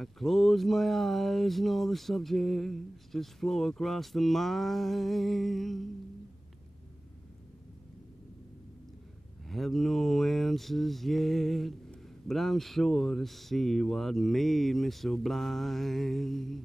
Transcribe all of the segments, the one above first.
I close my eyes and all the subjects just flow across the mind. I have no answers yet, but I'm sure to see what made me so blind.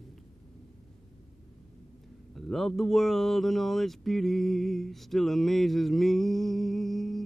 I love the world and all its beauty still amazes me.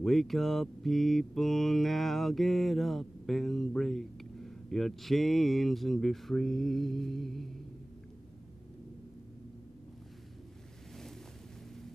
Wake up, people, now get up and break your chains and be free.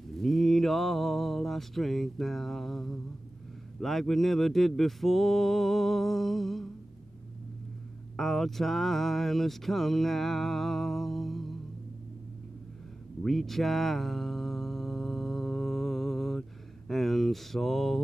We need all our strength now, like we never did before. Our time has come now. Reach out and so,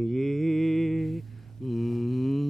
yeah. Mm.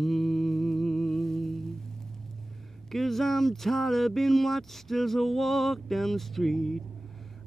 Cause I'm tired of being watched as I walk down the street.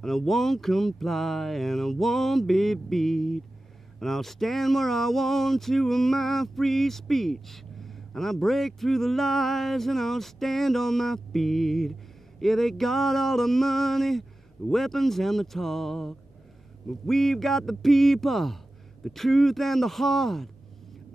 And I won't comply and I won't be beat. And I'll stand where I want to with my free speech. And I'll break through the lies and I'll stand on my feet. Yeah, they got all the money, the weapons, and the talk. We've got the people, the truth, and the heart.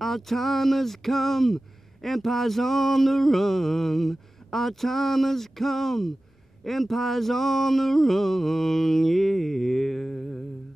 Our time has come, empire's on the run. Our time has come, empire's on the run, yeah.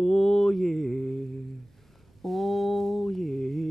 Oh, yeah. Oh, yeah.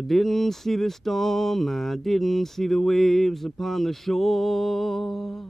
I didn't see the storm, I didn't see the waves upon the shore.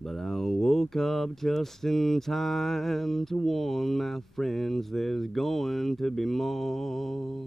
But I woke up just in time to warn my friends there's going to be more.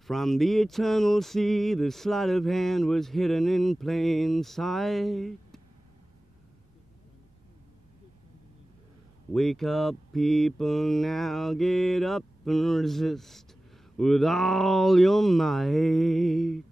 From the eternal sea, the sleight of hand was hidden in plain sight. Wake up, people, now get up and resist with all your might.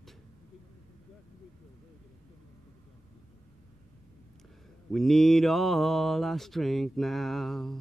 We need all our strength now,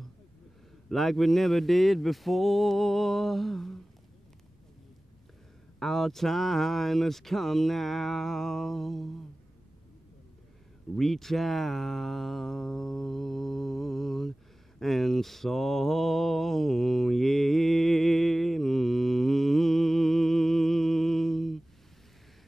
like we never did before. Our time has come now. Reach out yeah.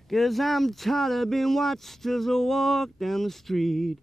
Cause I'm tired of being watched as I walk down the street.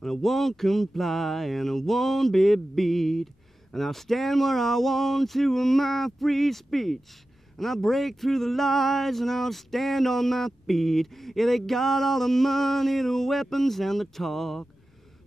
And I won't comply and I won't be beat. And I'll stand where I want to with my free speech. And I'll break through the lies and I'll stand on my feet. Yeah, they got all the money, the weapons, and the talk.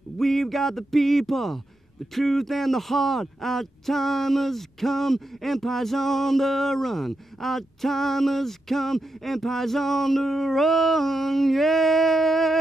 We've got the people, the truth, and the heart. Our time has come, empire's on the run. Our time has come, empire's on the run, yeah.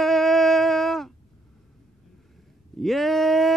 Yeah.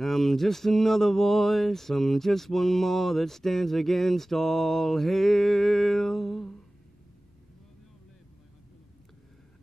I'm just another voice, I'm just one more that stands against all hell.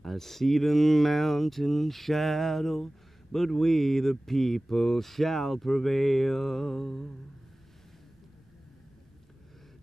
I see the mountain shadow, but we the people shall prevail.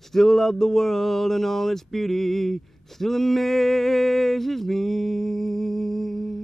Still love the world and all its beauty, still amazes me.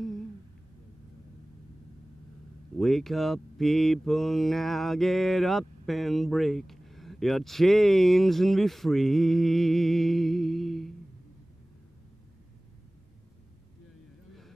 Wake up, people, now get up and break your chains and be free.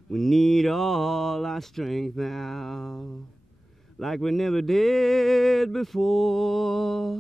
We need all our strength now, like we never did before.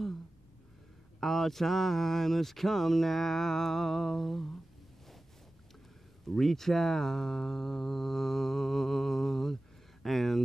Our time has come now. reach out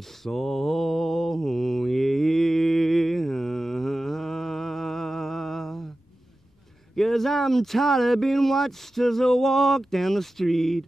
so yeah. Cause I'm tired of being watched as I walk down the street.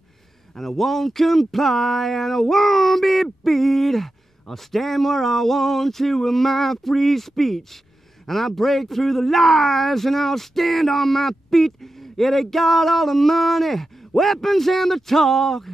And I won't comply and I won't be beat. I'll stand where I want to with my free speech. And I break through the lies and I'll stand on my feet. Yeah, they got all the money, weapons, and the talk.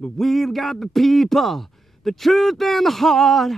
But we've got the people, the truth, and the heart.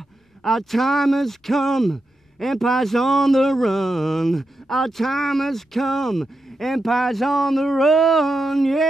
Our time has come, empire's on the run. Our time has come, empire's on the run, yeah.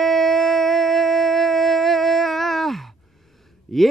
Yeah.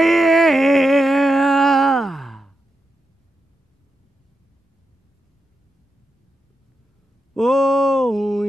yeah. Oh,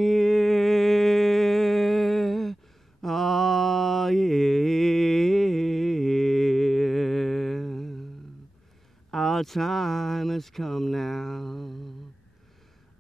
time has come now.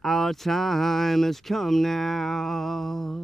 Our time has come now.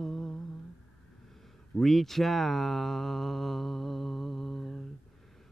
Reach out,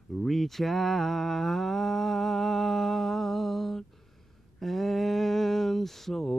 reach out, and so